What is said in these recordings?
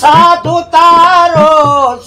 સાધુ તારો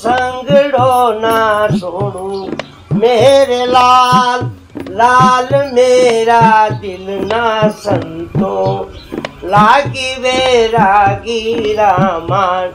સંગડો ના છોડું મેરે લાલ લાલ મેરા દિલ ના સંતો. લાગી વેરાગી રામાન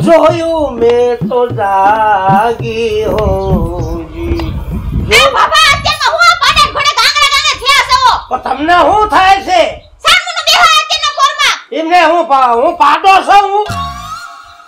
જોયું મેં તો જાગી હોજી. તમને શું થાય છે? એમને હું હું પાડો છું. હું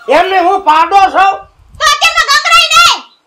એમને હું પાડો છું?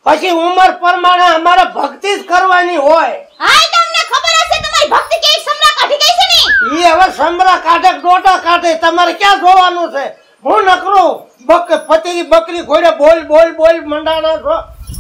પછી ઉંમર પ્રમાણે અમારે ભક્તિ જ કરવાની હોય. હાય તમને ખબર હશે તમારી ભક્તિ કેવી સમરા કાઢી ગઈ છે ને? ઈ હવે સમરા કાઢે ડોટા કાઢે તમારે ક્યાં જોવાનું છે? હું નકરો બક પતિ બકરી ઘોડે બોલ બોલ બોલ મંડાણા છો.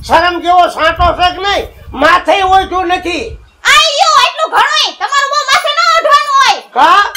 શરમ જેવો સાંટો છે કે નહીં? માથે ઓછું નથી. આયો એટલું ઘણું તમારું બહુ માથે ન ઓઢવાનું હોય. કા?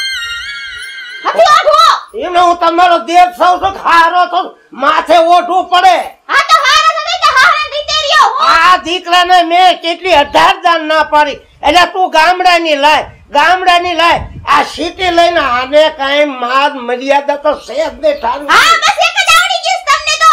હું તમારો દેશ સૌ છું ખારો છું માથે ઓઢવું પડે. હા તો હારો તો તો હારા રીતે રહ્યો આ દીકરાને મેં કેટલી અઢાર દાન ના પાડી. એટલે તું ગામડાની લાય ગામડાની લાય. આ સિટી લઈને આને કાઈ માર મર્યાદા તો છે જ ને ઠારું. હા બસ એક જ આવડી ગયું તમને તો.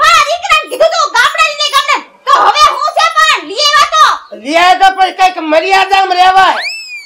મારા દીકરાને કીધું તો ગામડાની નહીં ગામડે તો હવે હું છે પણ? લઈ તો. રિયા તો પછી કંઈક મર્યાદામાં રહેવાય.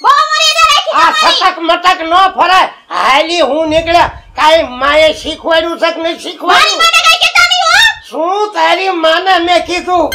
બહુ મર્યાદા આ રાખી સટક મટક ન ફરાય. હાલી હું નીકળ્યા. કાંઈ માએ શીખવાડ્યું છે કે નહીં શીખવાડ્યું? કઈ શું તારી માને મેં કીધું?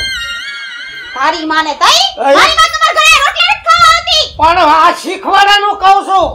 તારી માને તઈ? મારી માં તમાર ઘરે રોટલી નથી ખાવા આવતી. પણ આ શીખવાડવાનું કહું છું.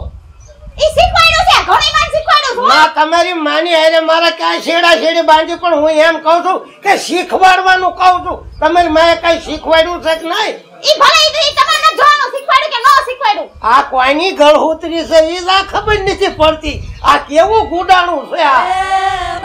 ઈ શીખવાડ્યું છે ઘણી વાર શીખવાડ્યું છું ના તમારી માની હારે મારે કાંઈ છેડા છેડી બાંધી પણ હું એમ કહું છું કે શીખવાડવાનું કહું છું. તમારી માએ કઈ શીખવાડ્યું છે કે નહીં? ઈ ભલે ઈ તમારે ન જોવાનું શીખવાડ્યું કે શીખવાડ્યું આ કોઈની ગળહોતરી છે એ જ ખબર નથી પડતી. આ કેવું ગુડાણું છે આ?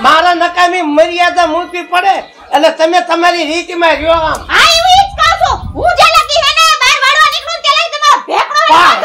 મારા નકામી મર્યાદા મૂકવી પડે એટલે તમે તમારી રીતમાં રહ્યો આમ. હા એવું જ કહું છું. હું જે લગી હે ને બહાર વાળવા નીકળું તે લઈ તમારો ભેખડો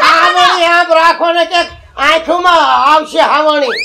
હાવણી આમ રાખો ને કે આંખોમાં આવશે હાવણી.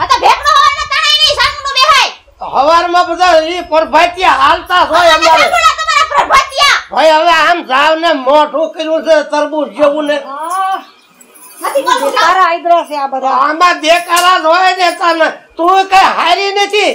આ તો ભેખડો હોય ને તણાઈ નહીં સામુનું બેહાય. હવારમાં બધા પરભાતિયા હાલતા હોય અમારે. ભાઈ હવે આમ જાવ ને મોઢું કર્યું છે તરબૂચ જેવું ને. નથી બોલવું આઈદ્રા છે આ બધા. આમાં દેકારા જ હોય ને તને. તું કઈ હારી નથી.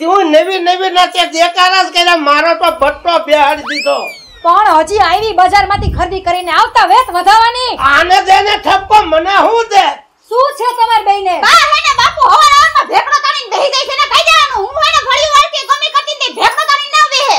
તું નવી નવી નાચે દેકારા જ કર્યા મારો તો ભટ્ટો બેહાડી દીધો. પણ હજી આવી બજારમાંથી ખરીદી કરીને આવતા વેત વધારવાની? આને દેને ઠપકો મને હું દે? શું છે તમાર બેયને બા હે ને બાપુ હવાર હવારમાં ભેખડો તાણીને બેહી જાય છે ને કઈ દેવાનું હું એને ઘડી વાળતી ગમે કરતી ને ભેખડો તાણીને ના બેહે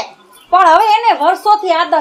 પણ હવે એને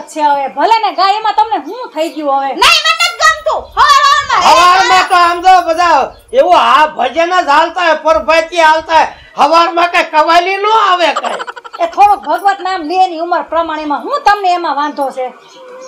આદત છે હવે. ભલે ને ગાય એમાં તમને શું થઈ ગયું હવે? નહીં મને નથી ગમતું. હવાર હવારમાં તો આમ તો બધા એવું આ ભજન જ હાલતા હોય પરભાતી હાલતા હોય. હવારમાં કઈ કવાલી નો આવે કઈ. એ થોડુંક ભગવત નામ લે ની ઉંમર પ્રમાણેમાં. હું તમને એમાં વાંધો છે?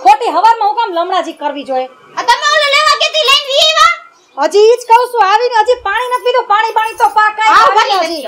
ખોટી હવારમાં હું કામ લમણાજી કરવી જોઈએ? આ તમે ઓલો લેવા કેતી લઈને વી આવ્યા? હજી ઈ જ કહું છું આવીને હજી પાણી નથી પીધું. પાણી પાણી તો પાકાય આવ ભલે. નથી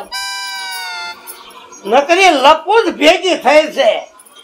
નકરી લપુજ ભેગી થઈ છે.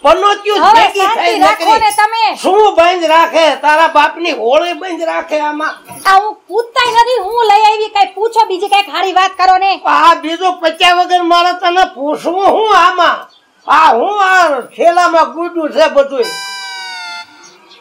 પનોત્યું ભેગી થઈ શાંતિ રાખો ને નકરી તમે. શું બંધ રાખે? તારા બાપની હોળી બંધ રાખે આમાં. આ હું પૂછતાય નથી હું લઈ આવી કઈ પૂછો બીજી કંઈક હારી વાત કરો ને. આ બીજું પચ્યા વગર મારે તને પૂછવું હું આમાં? આ હું આ થેલામાં ગુડું છે બધું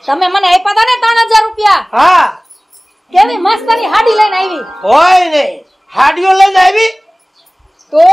તમે મને આપ્યા હતા ને ત્રણ હજાર રૂપિયા. હા. કેવી મસ્તની હાડી લઈને આવી? હોય નહીં હાડીઓ લઈને આવી? તો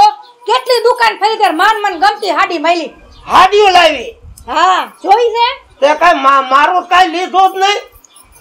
કેટલી દુકાન ફરી ત્યારે માન મન ગમતી હાડી મળી? હાડીઓ લાવી. હા જોઈ છે? તે કઈ મારું કઈ લીધું જ નહીં.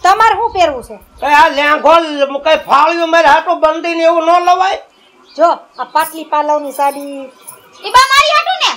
તમારે શું પહેરવું છે? કઈ આ લેંઘો કઈ ફાળ્યું મારે હાટું બંધીને એવું ન લવાય. જો આ પાટલી પાલવની સાડી. એ બા મારી હાટું ને?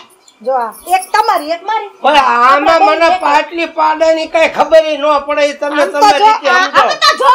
જો આ એક તમારી એક મારી. ભાઈ આમાં મને પાટલી પાડાની કઈ ખબર ન પડે તમે તમે રીતે સમજો. અમે તો જો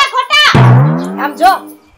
ને ખોટા. આમ જો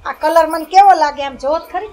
આ કલર મને કેવો લાગે આમ જોત ખરી.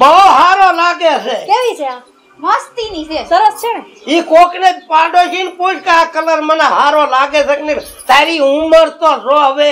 બહુ સારો લાગે છે. કેવી છે આ? મસ્તીની છે. સરસ છે ને? ઈ કોકને પાડોશી ને પૂછ કે આ કલર મને સારો લાગે છે કે તારી ઉંમર તો રો હવે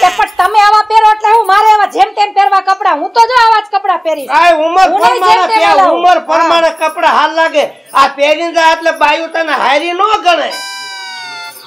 કે પણ તમે આવા પહેરો એટલે હું મારે આવા જેમ તેમ પહેરવા કપડા. હું તો જો આવા જ કપડા પહેરીશ. આ ઉંમર પ્રમાણે પહેર, ઉંમર. પ્રમાણે કપડા હાલ લાગે. આ પહેરીને એટલે બાયુ તને હારી ન ગણે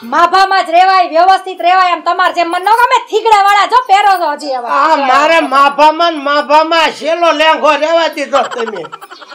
માભામાં જ રેવાય વ્યવસ્થિત રેવાય એમ તમારે જેમ મન ન ગમે થીગડા વાળા જો પહેરો છો હજી આ મારે માભામાં ને માભામાં શેલો લેંગો રેવા દીધો તમે.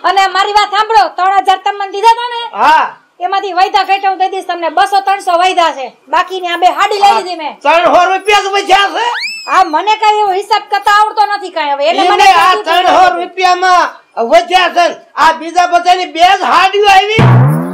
અને મારી વાત સાંભળો ત્રણ હજાર તમને દીધા હતા ને? હા. એમાંથી વૈધા ઘટે હું દઈ દઈશ તમને બસો ત્રણસો વૈધા છે. બાકીની આ બે હાડી લઈ લીધી મેં. ત્રણસો રૂપિયા જ બચ્યા છે? આ મને કઈ એવો હિસાબ કરતા આવડતો નથી કઈ હવે એટલે મને આ કીધું ત્રણસો રૂપિયામાં વધ્યા છે. આ બીજા બધાની બે જ હાડીઓ આવી.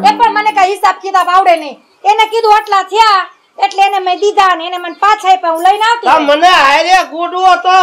એ પણ મને કઈ હિસાબ કિતાબ આવડે નહીં. એને કીધું આટલા થયા એટલે એને મેં દીધા ને એને મને પાછા આપ્યા હું લઈને આવતી મને હારે ગુડવો તો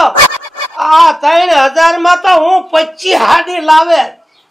આ ત્રણ હજારમાં તો હું પચી હાડી લાવે.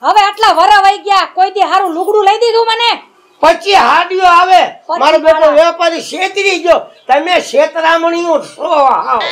હવે આટલા વરા વહી ગયા કોઈ દી હારું લુગડું લઈ દીધું મને? પચી હાડીઓ આવે. મારો બેટો વેપારી શેતરી ગયો. તમે છેતરામણીઓ છો હાવ.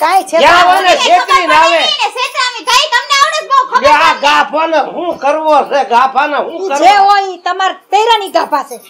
કાંઈ છે જ્યાં શેતરી હોય ને ના આવે ને શેતરામી કઈ તમને આવડે છે બહુ બે ખબર આ ગાફાને હું કરવો છે? ગાફાને હું ઈ જે હોય તમાર પહેરાની ગાફા છે.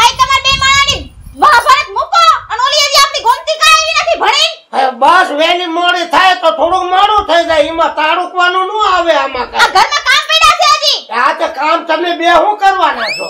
આઈ તમાર બે માણાની મહાભારત મૂકો અને ઓલી હજી આપણી ગોમતી કાય એવી નથી ભણી? હવે બસ વેલી મોડી થાય તો થોડુંક મોડું થઈ જાય. એમાં તાળુકવાનું ન આવે આમાં આ ઘરમાં કામ પડ્યા છે હજી? આ તો કામ તમે બે હું કરવાના છો?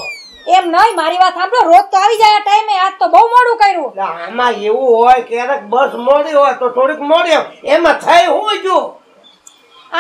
એમ નહીં મારી વાત સાંભળો. રોજ તો આવી જાય આ ટાઈમે. આજ તો બહુ મોડું કર્યું. આમાં એવું હોય ક્યારેક બસ મોડી હોય તો થોડીક મોડી એમાં થઈ હું જો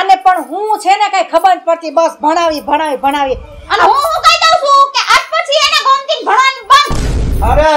અને પણ હું છે ને કઈ ખબર પડતી. બસ ભણાવી ભણાવી ભણાવી. અને હું હું કહી દઉં છું કે આજ પછી ભણવાનું બંધ. અરે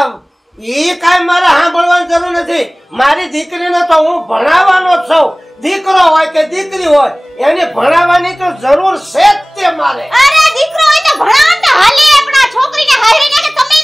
એ કાંઈ મારે સાંભળવાની જરૂર નથી. મારી દીકરીને તો હું ભણાવવાનો છું. દીકરો હોય કે દીકરી હોય એને ભણાવવાની તો જરૂર છે જ તે મારે. અરે દીકરો હોય તો ભણાવવાનું તો હાલે પણ છોકરીને હારીને કે તમે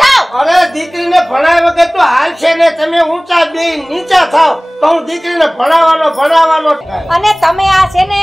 જાઓ. અરે દીકરીને ભણાવ્યા વગર તો હાલ છે ને તમે ઊંચા બે નીચા થાવ. તો હું દીકરીને ભણાવવાનો ભણાવવાનો અને તમે આ છે ને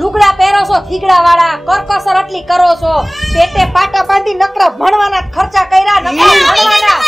લુગડા પહેરો છો થીગડા વાળા કરકસર આટલી કરો છો. પેટે પાટા બાંધી નકરા ભણવાના ખર્ચા કર્યા નકરા ભણવાના.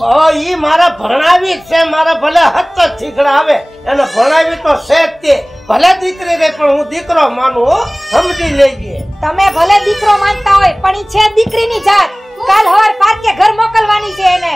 ઓ ઈ મારા ભણાવી છે મારા ભલે હત શીખડા આવે. એને ભણાવી તો છે તે. ભલે દીકરી રે પણ હું દીકરો માનું હો સમજી લેજે. તમે ભલે દીકરો માનતા હોય પણ ઈ છે દીકરીની જાત. કાલ હવાર પાર્કે ઘર મોકલવાની છે એને.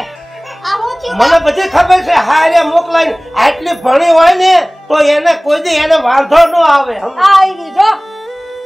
મને બધી ખબર છે હારે મોકલાઈ આટલી ભણી હોય ને તો એને કોઈ દી એને વાંધો ન આવે. આઈ ગઈ જો.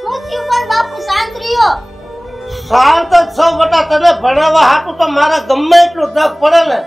હું થયું પણ બાપુ શાંત રહ્યો? શાંત જ છો બટા તને ભણાવવા હાટું તો મારા ગમે એટલું દખ પડે ને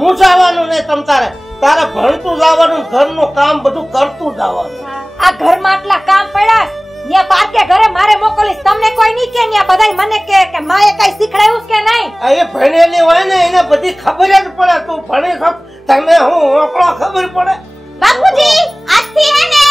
હું જવાનું નહીં તમ તારે. તારે ભણતું જવાનું ઘરનું કામ બધું કરતું જવાનું. આ ઘરમાં આટલા કામ પડ્યા ત્યાં પાર્કે ઘરે મારે મોકલીશ. તમને કોઈ નહીં કે ન્યા બધાય મને કે કે માએ કઈ શીખડાયું કે નહીં? આ એ ભણેલી હોય ને એને બધી ખબર જ પડે. તું ભણી છો તમે હું ઓકળો ખબર પડે? બાપુજી આજથી હે ને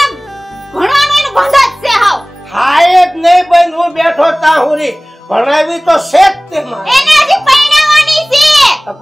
ભણવાનું એનું બંધ જ છે હાવ. હાય જ નહીં બંધ હું બેઠો તા હુરી ભણાવી તો છે જ તે મારે એને હજી પરણાવવાની છે.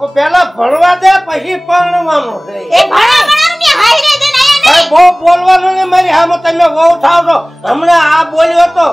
તો પેલા ભણવા દે પછી પરણવાનું છે. એ ભણા ભણાવની હાયરે રે ભાઈ બહુ બોલવાનું ને મારી સામે તમે બહુ થાવ છો. હમણાં આ બોલ્યો તો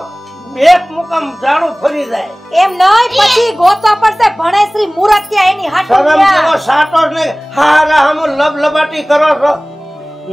એક મુકમ જાણું ફરી જાય. એમ નહીં પછી ગોતવા પડશે. ભણેશ્રી મુરત ત્યાં એની હાટુ શરમ ત્યાં. સાટો નહીં. હારા હમ લબ લબાટી કરો છો.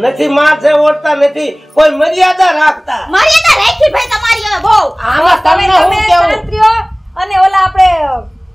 નથી માથે ઓળતા નથી કોઈ મર્યાદા રાખતા. મર્યાદા રાખી ભાઈ તમારી હવે બહુ. આમાં તમે તમે શાંતિઓ રહ્યો અને ઓલા આપણે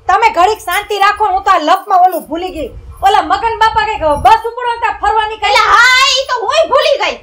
તમે ઘડીક શાંતિ રાખો હું તો આ લપમાં ઓલું ભૂલી ગઈ. ઓલા મગન બાપા કંઈક બસ ઉપડવા ત્યાં ફરવા એટલે હા ઈ તો હું ભૂલી ગઈ.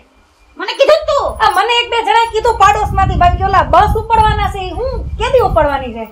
મને કીધું તું. આ મને એક બે જણાએ કીધું પાડોશમાંથી બાકી ઓલા બસ ઉપડવાના છે હું કેદી ઉપડવાની છે?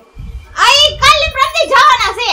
આ ઈ કાલે પ્રતિ જવાના છે.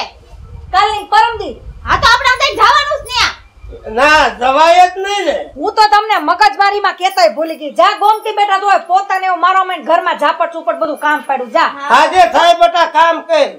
કાલની પરમદી? હા તો આપણે અંદર જવાનું જ ને ના જવાય જ નહીં ને. હું તો તમને મગજમારીમાં કેતાય ભૂલી ગઈ. જા ગોમતી બેઠા તો હોય પોતાને મારો મેં ઘરમાં ઝાપટ ચૂપટ બધું કામ પાડ્યું જા. આજે થાય બેટા કામ કર.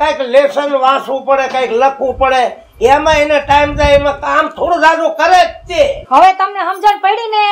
કંઈક લેસન વાંચવું પડે કંઈક લખવું પડે. એમાં એને ટાઈમ જાય એમાં કામ થોડું જાજુ કરે જ છે. હવે તમને સમજણ પડી ને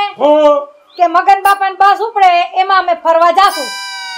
કે મગન બાપાને બસ ઉપડે એમાં અમે ફરવા જાશું.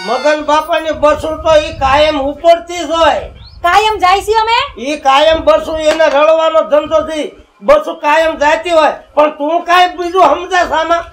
મગન બાપાની બસો તો ઈ કાયમ ઉપરતી જ હોય. કાયમ જાય છે અમે? ઈ કાયમ બસો એને રળવાનો ધંધો થી બસો કાયમ જાતી હોય. પણ તું કાંઈ બીજું સમજાશ આમાં?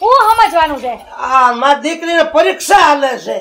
હું સમજવાનું છે? આ મારી દીકરીને પરીક્ષા હાલે છે.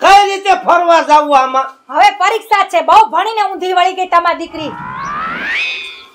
કઈ રીતે ફરવા જાવું આમાં? હવે પરીક્ષા છે બહુ ભણીને ઊંધી વળી ગઈ તમારી દીકરી.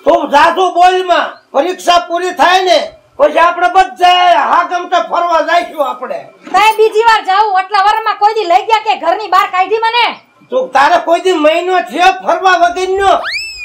તું જાજુ બોલમાં પરીક્ષા પૂરી થાય ને પછી આપણે બધા હા ગમતે ફરવા જઈશું આપણે. તઈ બીજી વાર જાવ એટલા વરમાં કોઈ દી લઈ ગયા કે ઘરની બહાર કાઢી મને? તું તારે કોઈ દી મહિનો છે ફરવા વગરનો?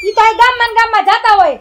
ઈ તો ગામ મન ગામમાં જાતા હોય.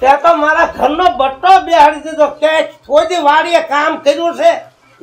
ત્યાં તો મારા ઘરનો બટ્ટો બેહાડી દીધો કે કોઈ દી વાડીએ કામ કર્યું છે.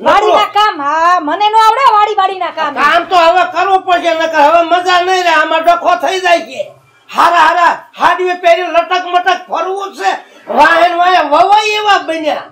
વાડીના કામ હા મને નો આવડે વાડી વાડીના કામ. કામ તો હવે કરવું પડશે નકર હવે મજા નહીં રહે આમાં ડખો થઈ જાય છે. હારા હારા હાડવી પહેરી લટક મટક ફરવું છે. વાહન વાય વવાઈ એવા બન્યા.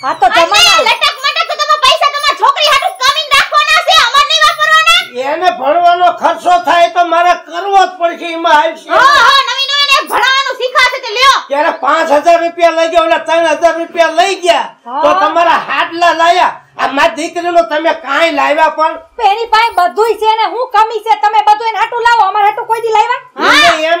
હા તો તમારા લટક મટક તો તમે પૈસા તમારા છોકરી હાટુ કમીને રાખવાના છે અમાર નહીં વાપરવાના? એને ભણવાનો ખર્ચો થાય તો મારે કરવો જ પડશે એમાં આવશે હા હા નવી નવી ને ભણાવવાનું શીખાશે તે લ્યો. ત્યારે પાંચ હજાર રૂપિયા લઈ ગયા ઓલા ત્રણ હજાર રૂપિયા લઈ ગયા. તો તમારા હાડલા લાયા. આ મારી દીકરીનું તમે કાંઈ લાવ્યા પણ? પણ એની પાસે બધુંય છે ને હું કમી છે? તમે બધું એને હાટું લાવો અમાર હાટું કોઈ દી લાવ્યા? હા. એમ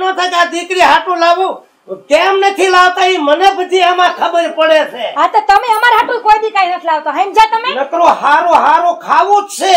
ન થાય કે આ દીકરી હાટું લાવું. કેમ નથી લાવતા એ મને બધી આમાં ખબર પડે છે. હા તો તમે અમાર હાટું કોઈ દી કાંઈ નથી લાવતા. સમજ્યા તમે? નકરો હારું હારો ખાવું જ છે.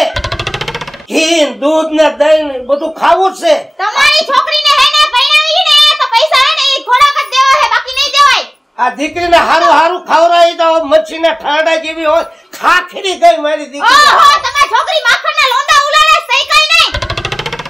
ઘી દૂધ ને દહીં ને બધું ખાવું જ છે. તમારી છોકરીને હે ને પરણાવી ને તો પૈસા હે ને એ ઘોડા દેવા હે બાકી નહીં દેવાય. આ દીકરીને હારું હારું ખવડાવી દો મચ્છી ને ઠાડા જેવી હોય. ખાખરી ગઈ મારી દીકરી. ઓહો તમારી છોકરી માખણના લોંડા ઉલાળે સહી કઈ નહીં.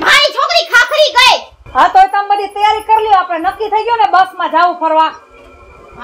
મારી છોકરી ખાખરી ગઈ. હા તો તમે બધી તૈયારી કરી લ્યો. આપણે નક્કી થઈ ગયો ને બસમાં જાવું ફરવા.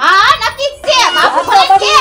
હા નક્કી જ છે બાપુ તો છે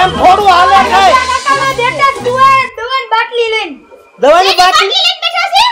એમ થોડું હાલે કઈ બાટલી લઈને. દવાની બાટલી લઈને બેઠા છે?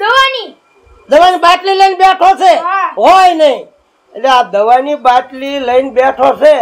દવાની. દવાની બાટલી લઈને બેઠો છે? હા. હોય નહીં. એટલે આ દવાની બાટલી લઈને બેઠો છે.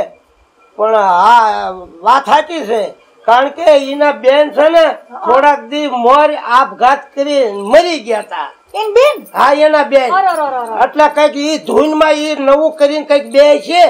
પણ આ વાત સાચી છે. કારણ કે એના બેન છે ને થોડાક દી મોર આપઘાત કરી મરી ગયા હતા હા એના બેન. એટલે કંઈક ઈ ધૂનમાં ઈ નવું કરીને કંઈક બે છે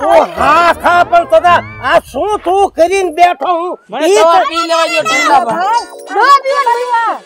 તું હા ખા પણ તથા આ શું તું કરીને બેઠો હું? ઈ તો- ભાઈ, દવા પીવો, દવા.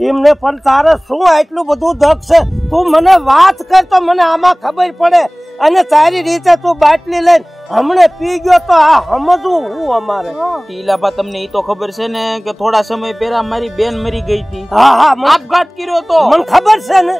એમને પણ તારે શું આટલું બધું દખ છે? તું મને વાત કર તો મને આમાં ખબર પડે. અને તારી રીતે તું બાટલી લઈને હમણે પી ગયો તો આ સમજવું હું અમારે. ટીલાબા તમને ઈ તો ખબર છે ને કે થોડા સમય પહેલા મારી બેન મરી ગઈ હતી. હા હા આપઘાત કર્યો તો. મને ખબર છે ને.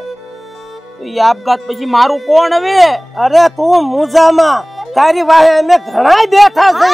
ઈ આપઘાત પછી મારું કોણ હવે? અરે તું મુજામાં. તારી વાહે અમે ઘણા બેઠા છે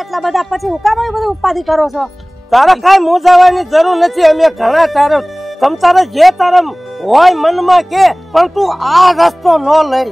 આટલા બધા પછી હું કામ આવી બધું ઉપાધિ કરો છો? તારે કાંઈ મુજાવાની જરૂર નથી અમે ઘણા તારે. તમ તારે જે તારે હોય મનમાં કે પણ તું આ રસ્તો ન લઈ.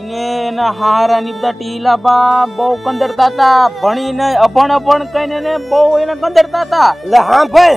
ઇને એના હારાની બધા ટીલા બા બહુ કંદરતા હતા. ભણીને અભણ અભણ કહીને ને બહુ એને કંદરતા હતા. એટલે ભાઈ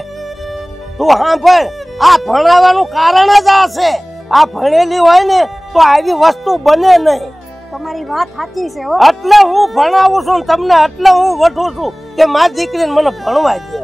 તું હા ભાઈ આ ભણાવવાનું કારણ જ આ છે. આ ભણેલી હોય ને તો આવી વસ્તુ બને નહીં. તમારી વાત સાચી છે હો. એટલે હું ભણાવું છું તમને એટલે હું વઠું છું કે મારી દીકરીને મને ભણવા દે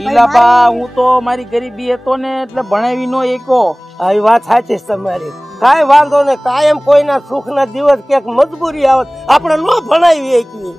ઈલાબા હું તો મારી ગરીબી હતો ને એટલે ભણાવી નો એકો. આવી વાત સાચી છે તમારી. કાંઈ વાંધો નહીં કાયમ કોઈના સુખના દિવસ ક્યાંક મજબૂરી આવે આપણે નો ભણાવી શકીએ.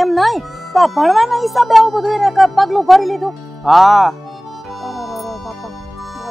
એમ નહીં? તો ભણવાના હિસાબે આવું બધું એને પગલું ભરી લીધું? હા.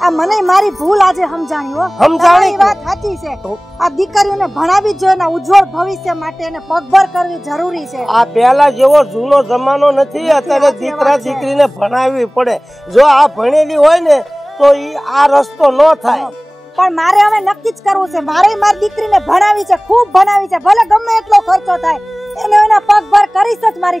આ મને મારી ભૂલ આજે સમજાણી હો. સમજાણી વાત સાચી છે. આ દીકરીઓને ભણાવી જ જોઈએ ને ઉજ્જવળ ભવિષ્ય માટે એને પગભર કરવી જરૂરી છે. આ પહેલા જેવો જૂનો જમાનો નથી અત્યારે દીકરા દીકરીને ભણાવવી પડે. જો આ ભણેલી હોય ને તો ઈ આ રસ્તો ન થાય. પણ મારે હવે નક્કી જ કરવું છે. મારે મારી દીકરીને ભણાવી છે ખૂબ ભણાવી છે. ભલે ગમે એટલો ખર્ચો થાય એને એના પગભર કરીશ જ મારી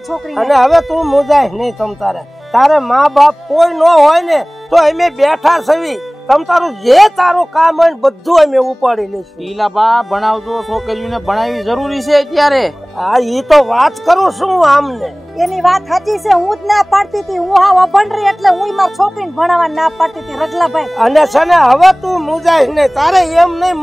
છોકરી અને હવે તું મુજાય નહીં તમ તારે. તારે મા બાપ કોઈ ન હોય ને તો અમે બેઠા સવી. તમ તારું જે તારું કામ હોય બધું અમે ઉપાડી લઈશું. ટીલાબા ભણાવજો છોકરીઓને ભણાવી જરૂરી છે અત્યારે. આ ઈ તો વાત કરું શું આમને. એની વાત સાચી છે હું જ ના પાડતી હતી. હું હા અભણ રહી એટલે હું માર છોકરીને ભણાવવા ના પાડતી હતી રગલાભાઈ. અને છે ને હવે તું મુજાય નહીં. તારે એમ નહીં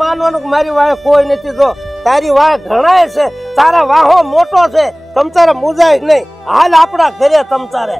માનવાનું કે મારી વાહે કોઈ નથી. જો તારી વાહ ઘણાય છે. તારા વાહો મોટો છે. તમ તારે મુજાય નહીં. હાલ આપણા ઘરે તમ તારે.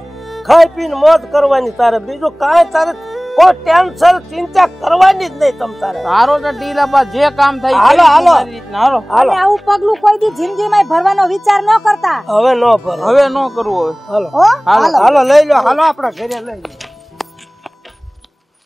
ખાઈ પીને મોજ કરવાની તારે. બીજું કાંઈ તારે કોઈ ટેન્શન ચિંતા કરવાની જ નહીં તમ તારે. તારો તો ટીલાબા જે કામ થાય ઈ હાલો, હાલો. હાલો. હાલો. આવું પગલું કોઈ દી જિંદગીમાં ભરવાનો વિચાર ન કરતા. હવે ન ભર. હવે ન કરવું હવે. હાલો. હાલો. હાલો લઈ લો. હાલો આપણા ઘરે લઈ લો.